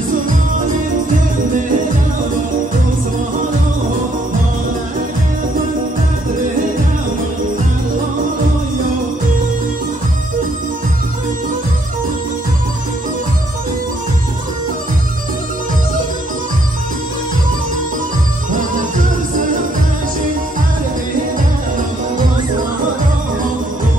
Jesus.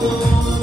wall.